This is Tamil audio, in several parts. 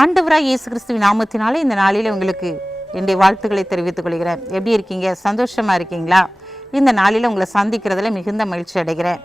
ஆண்டவராக இயேசு கிறிஸ்துவின் நாமத்தினாலே இந்த நாளில் உங்களுக்கு என்னுடைய வாழ்த்துக்களை தெரிவித்துக் கொள்கிறேன். எப்படி இருக்கீங்க? சந்தோஷமா இருக்கீங்களா? இந்த நாளில் உங்களை சந்திக்கிறதுல மிகுந்த மகிழ்ச்சி அடைகிறேன்.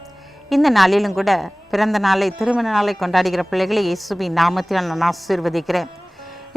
இந்த நாளிலும் கூட பிறந்த நாளை திருமண நாளை கொண்டாடுகிற பிள்ளைகளை இயேசுவின் நாமத்தில் நான் ஆசீர்வதிக்கிறேன்.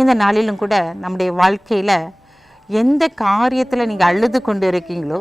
இந்த நாளிலும் கூட நம்முடைய வாழ்க்கையில் எந்த காரியத்தில் நீங்கள் அழுது கொண்டு இருக்கீங்களோ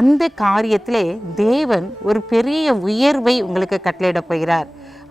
அந்த காரியத்திலே தேவன் ஒரு பெரிய உயர்வை உங்களுக்கு கட்டளையிட போகிறார்.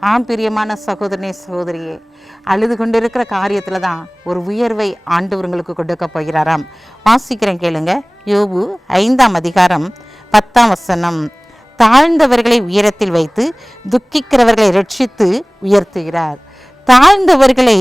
ஆம் பிரியமான சகோதரனே சகோதரியே அழுது கொண்டிருக்கிற காரியத்தில் தான் ஒரு உயர்வை ஆண்டவர்களுக்கு கொடுக்க போகிறாராம். வாசிக்கிறேன் கேளுங்க. யோபு ஐந்தாம் அதிகாரம் பத்தாம் வசனம். தாழ்ந்தவர்களை உயரத்தில் வைத்து துக்கிக்கிறவர்களை ரட்சித்து உயர்த்துகிறார். தாழ்ந்தவர்களை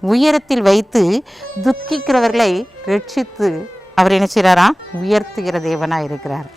உயரத்தில் வைத்து துக்கிக்கிறவர்களை ரட்சித்து அவர் என்ன செய்கிறாராம்? உயர்த்துகிற தேவனாக இருக்கிறார்.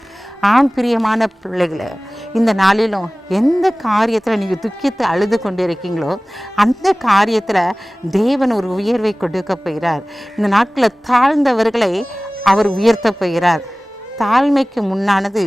ஆண் பிரியமான பிள்ளைகளை இந்த நாளிலும் எந்த காரியத்தில் நீங்கள் துக்கித்து அழுது கொண்டு இருக்கீங்களோ அந்த காரியத்தில் தேவன் ஒரு உயர்வை கொடுக்க போகிறார். இந்த நாட்களில் தாழ்ந்தவர்களை அவர் உயர்த்த போகிறார். தாழ்மைக்கு முன்னானது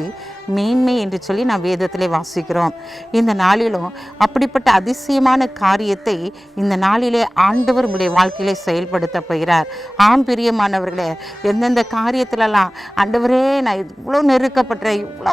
மேன்மை என்று சொல்லி நான் வேதத்திலே வாசிக்கிறோம். இந்த நாளிலும் அப்படிப்பட்ட அதிசயமான காரியத்தை இந்த நாளிலே ஆண்டவர் உங்களுடைய வாழ்க்கையிலே செயல்படுத்த போகிறார். ஆம் பிரியமானவர்களே எந்தெந்த காரியத்திலலாம் ஆண்டவரே நான் இவ்வளோ நெருக்கப்படுறேன் இவ்வளோ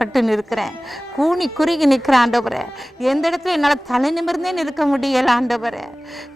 அவமானப்படுத்தப்பட்டு நிற்கிறேன். கூனி குறுகி நிற்கிறேன் ஆண்டவரே எந்த இடத்துல என்னால் தலை நிமிர்ந்தே நிற்க முடியல ஆண்டவரே.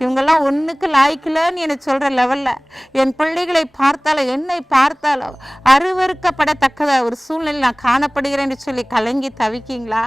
இவங்கெல்லாம் ஒன்றுக்கு லாய்க்கலன்னு எனக்கு சொல்கிற லெவலில் என் பிள்ளைகளை பார்த்தாலும் என்னை பார்த்தாலும் அருவறுக்கப்படத்தக்கத ஒரு சூழ்நிலை நான் காணப்படுகிறேன்னு சொல்லி கலங்கி தவிக்கீங்களா?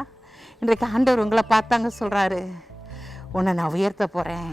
இன்றைக்கு ஆண்டவர் உங்களை பார்த்தாங்க சொல்கிறாரு உன்னை நான் உயர்த்த போகிறேன்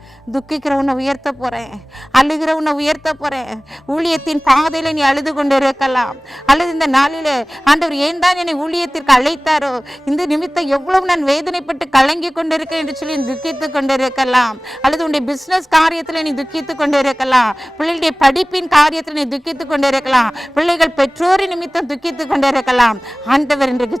துக்கிக்கிறவனை உயர்த்த போகிறேன் அழுகிறவனை உயர்த்த போகிறேன் ஊழியத்தின் பாதையில் நீ அழுது கொண்டு இருக்கலாம் அல்லது இந்த நாளில் ஆண்டவர் ஏன் தான் என்னை ஊழியத்திற்கு அழைத்தாரோ? இந்த நிமித்தம் எவ்வளவு நான் வேதனைப்பட்டு கலங்கி கொண்டு இருக்கேன் என்று சொல்லி துக்கித்து கொண்டு இருக்கலாம் அல்லது உன்னுடைய பிஸ்னஸ் காரியத்தில் நீ துக்கித்து கொண்டு இருக்கலாம் பிள்ளைகளுடைய படிப்பின் காரியத்தில் நீ துக்கித்து கொண்டு இருக்கலாம் பிள்ளைகள் பெற்றோரின் நிமித்தம் துக்கித்து கொண்டு இருக்கலாம் ஆண்டவர் இன்றைக்கு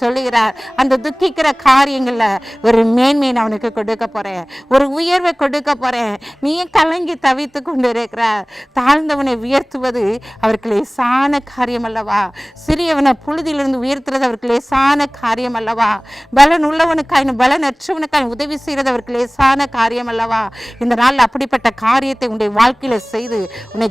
சொல்லுகிறார் அந்த துக்கிக்கிற காரியங்களில் ஒரு மேன்மையை நான் அவனுக்கு கொடுக்க போகிறேன் ஒரு உயர்வை கொடுக்க போகிறேன் நீ கலங்கி தவித்து கொண்டிருக்கிறார் தாழ்ந்தவனை உயர்த்துவது அவருக்கு லேசான காரியம் அல்லவா சிறியவனை புழுதியிலிருந்து உயர்த்துறது அவருக்கு லேசான காரியம் அல்லவா பலன் உள்ளவனுக்காய் பலன் அற்றவனுக்காயின் உதவி செய்கிறது அவருக்கு லேசான காரியம் அல்லவா இந்த நாள் அப்படிப்பட்ட காரியத்தை உன்னுடைய வாழ்க்கையில் செய்து உன்னை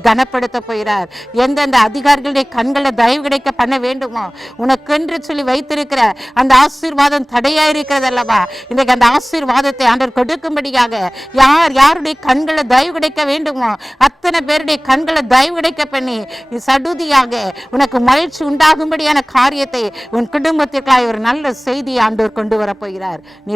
கனப்படுத்த போகிறார். எந்தெந்த அதிகாரிகளுடைய கண்களை தயவு கிடைக்க பண்ண வேண்டுமோ உனக்கென்று சொல்லி வைத்திருக்கிற அந்த ஆசீர்வாதம் தடையா இருக்கிறது அல்லவா இன்றைக்கு அந்த ஆசீர்வாதத்தை ஆண்டவர் கொடுக்கும்படியாக யார் யாருடைய கண்களை தயவு கிடைக்க வேண்டுமோ? அத்தனை பேருடைய கண்களை தயவு கிடைக்க பண்ணி சடுதியாக உனக்கு மகிழ்ச்சி உண்டாகும்படியான காரியத்தை உன் குடும்பத்திற்காக ஒரு நல்ல செய்தி ஆண்டோர் கொண்டு வரப்போகிறார் நீ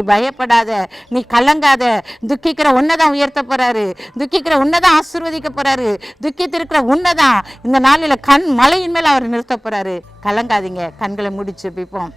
பயப்படாத நீ கலங்காத. துக்கிக்கிற உன்னதான் உயர்த்த போறாரு. துக்கிக்கிற உன்னதான் ஆசீர்வதிக்க போறாரு. துக்கித்திருக்கிற உன்னதான் இந்த நாளில் கண் மலையின் மேல் அவர் நிறுத்த போறாரு. கலங்காதீங்க கண்களை முடிச்சு பிப்போம்.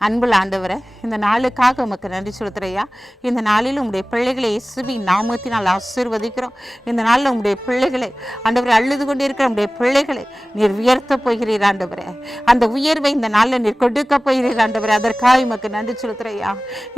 அன்புள்ள ஆண்டவரை இந்த நாளுக்காக உமக்கு நன்றி செலுத்துறையா இந்த நாளில் உங்களுடைய பிள்ளைகளை இயேசுவி நாமத்தினால் ஆசீர்வதிக்கிறோம். இந்த நாளில் உங்களுடைய பிள்ளைகளை ஆண்டவரை அழுது கொண்டு இருக்கிற உங்களுடைய பிள்ளைகளை நீர் உயர்த்த போகிறீர் ஆண்டவரே. அந்த உயர்வை இந்த நாளில் நீர் கொடுக்க போகிறீர் ஆண்டவரே. அதற்காக உமக்கு நன்றி செலுத்துறையா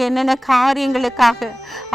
என்னென்ன காரியங்களுக்காக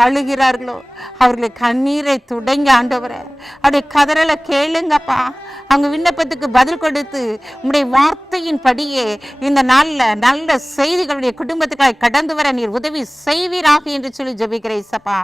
அழுகிறார்களோ அவர்களை கண்ணீரை துடைங்க ஆண்டவரை. அப்படியே கதறலை கேளுங்கப்பா. அவங்க விண்ணப்பத்துக்கு பதில் கொடுத்து உங்களுடைய வார்த்தையின் படியே இந்த நாளில் நல்ல செய் செய்திகளுடைய குடும்பத்துக்காக கடந்து வர நீர் உதவி செய்வீராக என்று சொல்லி ஜெபிக்கிற இசப்பா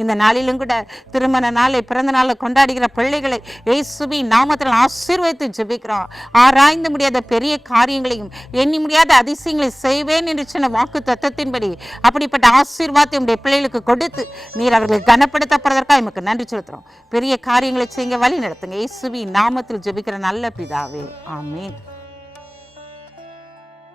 இந்த நாளிலும் கூட திருமண நாளை பிறந்த நாளை கொண்டாடுகிற பிள்ளைகளை இயேசுவி நாமத்தில் ஆசீர்வதித்து ஜபிக்கிறோம். ஆராய்ந்து முடியாத பெரிய காரியங்களையும் எண்ணி முடியாத அதிசயங்களை செய்வேன் என்று சொன்ன வாக்கு தத்துவத்தின்படி அப்படிப்பட்ட ஆசீர்வாதத்தை உடைய பிள்ளைகளுக்கு கொடுத்து நீர் அவர்களை கனப்படுத்தப்படுறதற்காக எமக்கு நன்றி செலுத்துறோம் பெரிய காரியங்களை செய்ய வழி நடத்துங்க. இயேசுவி நாமத்தில் ஜபிக்கிற நல்ல பிதாவே. ஆமீன்.